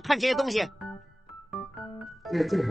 看这些东西。这个这个。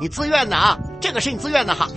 你自愿的啊？这个是你自愿的哈？是。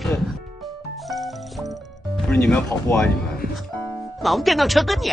不是你们要跑步啊？你们？那我们电动车跟你。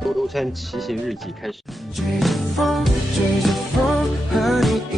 兜兜山骑行日记开始。追着风，追着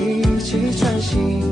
一起穿行，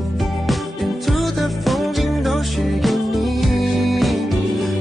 沿途的风景都写给你。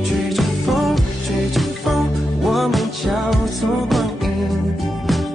追着风，追着风，我们交错光影，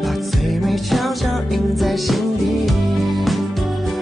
把最美悄悄印在心底。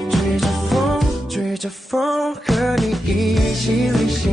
追着风，追着风，和你一起旅行，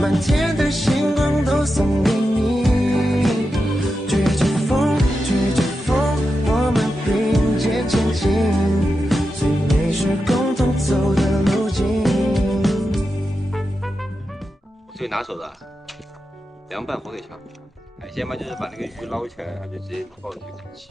满天最拿手的凉拌火腿肠。海鲜嘛，就是把那个鱼捞起来，然后就直接抱进去吃。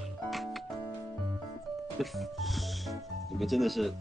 你们真的是，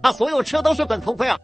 他所有车都是本头盔啊！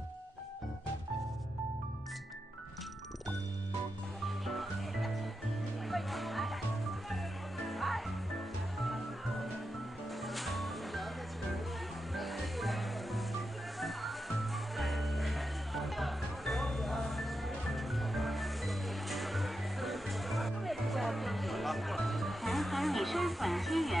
收款七元